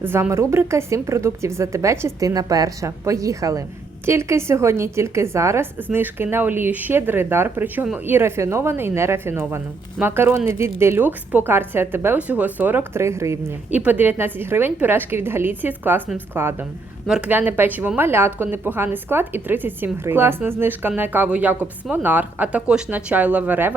З вами рубрика «7 продуктів за тебе, частина перша. Поїхали! Тільки сьогодні, тільки зараз знижки на олію щедрий дар, причому і рафіновану, і не рафіновану. Макарони від Deluxe по карті АТБ усього 43 гривні. І по 19 гривень пюрешки від Галіції з класним складом. Морквяне печиво малятко, непоганий склад і 37 гривень. Класна знижка на каву Якобс Монарх, а також на чай лавере в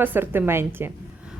асортименті.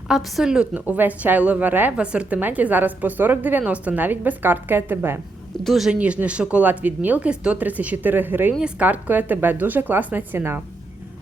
Абсолютно увесь чай ловере в асортименті зараз по 40,90 навіть без картки АТБ. Дуже ніжний шоколад від Мілки 134 гривні з карткою АТБ. Дуже класна ціна.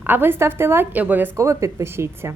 А ви ставте лайк і обов'язково підпишіться.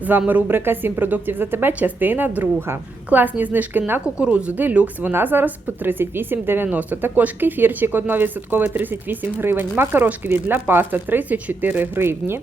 З вами рубрика «7 продуктів за тебе, частина 2. Класні знижки на кукурудзу Делюкс, вона зараз по 38,90. Також кефірчик 1% 38 гривень, макарошки від для паста 34 гривні.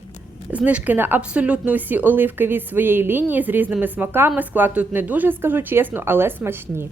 Знижки на абсолютно усі оливки від своєї лінії з різними смаками. Склад тут не дуже, скажу чесно, але смачні.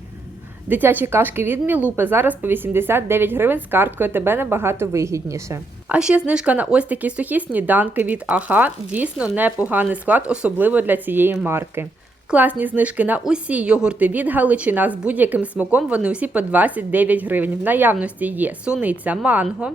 Дитячі кашки від Мілупи зараз по 89 гривень з карткою тебе набагато вигідніше. А ще знижка на ось такі сухі сніданки від Аха. Дійсно непоганий склад, особливо для цієї марки. Класні знижки на усі йогурти від Галичина з будь-яким смаком. Вони усі по 29 гривень. В наявності є суниця манго,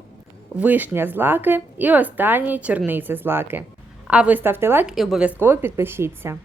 вишня з лаки і останній черниця з лаки. А ви ставте лайк і обов'язково підпишіться.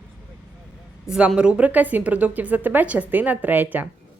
З вами рубрика «7 продуктів за тебе, частина 3.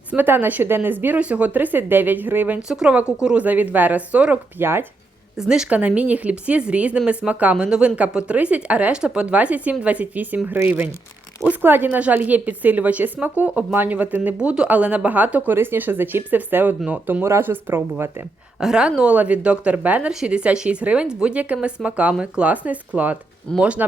Сметана щоденний збір усього 39 гривень, цукрова кукуруза від Верес 45. Знижка на міні-хлібці з різними смаками. Новинка по 30, а решта по 27-28 гривень. У складі, на жаль, є підсилювачі смаку, обманювати не буду, але набагато корисніше за чіпси все одно, тому раджу спробувати. Гранола від Dr. Banner 66 гривень з будь-якими смаками, класний склад. Можна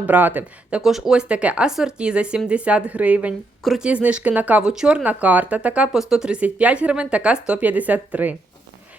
брати. Також ось таке асорті за 70 гривень. Круті знижки на каву чорна карта, така по 135 гривень, така 153.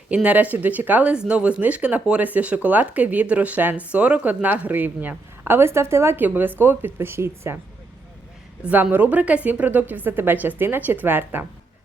І нарешті дочекали знову знижки на порисі шоколадки від Рошен 41 гривня. А ви ставте лайк і обов'язково підпишіться. З вами рубрика «7 продуктів за тебе, частина 4.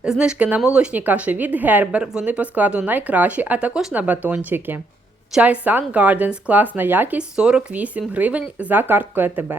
Знижки на молочні каші від Гербер, вони по складу найкращі, а також на батончики. Чай Sun Gardens, класна якість 48 гривень за карткою АТБ.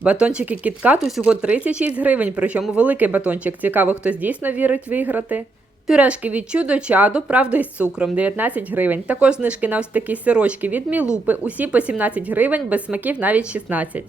Батончики KitKat усього 36 гривень, причому великий батончик. Цікаво, хтось дійсно вірить виграти. Пюрешки від чудо чаду, правда із цукром 19 гривень. Також знижки на ось такі сирочки від Мілупи, усі по 17 гривень, без смаків навіть 16.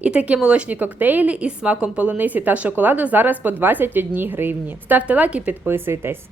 І такі молочні коктейлі із смаком полуниці та шоколаду зараз по 21 гривні. Ставте лайк і підписуйтесь.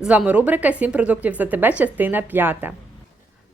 З вами рубрика «7 продуктів за тебе, частина 5.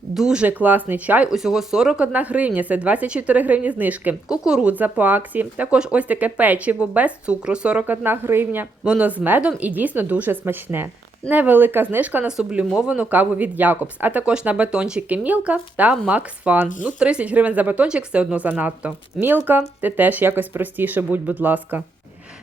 Дуже класний чай, усього 41 гривня, це 24 гривні знижки. Кукурудза по акції. Також ось таке печиво без цукру 41 гривня. Воно з медом і дійсно дуже смачне. Невелика знижка на сублімовану каву від Якобс, а також на батончики Мілка та Макс Фан. Ну, 30 гривень за батончик все одно занадто. Мілка, ти теж якось простіше будь, будь ласка.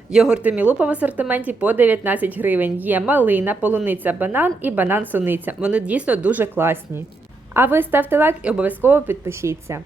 Йогурти Мілупа в асортименті по 19 гривень. Є малина, полуниця, банан і банан суниця. Вони дійсно дуже класні. А ви ставте лайк і обов'язково підпишіться.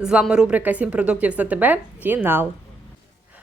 З вами рубрика «7 продуктів за тебе. Фінал.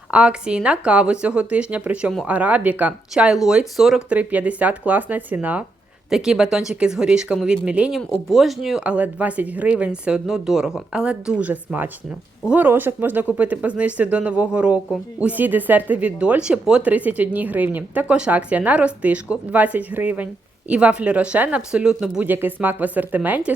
Акції на каву цього тижня, причому арабіка. Чай Лойд 43,50 класна ціна. Такі батончики з горішками від Millennium обожнюю, але 20 гривень все одно дорого, але дуже смачно. Горошок можна купити по знижці до нового року. Усі десерти від Дольче по 31 гривні. Також акція на розтишку 20 гривень. І вафлі Рошен абсолютно будь-який смак в асортименті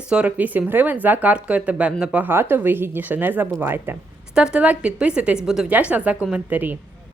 48 гривень за карткою ТБ. Набагато вигідніше, не забувайте. Ставте лайк, підписуйтесь, буду вдячна за коментарі.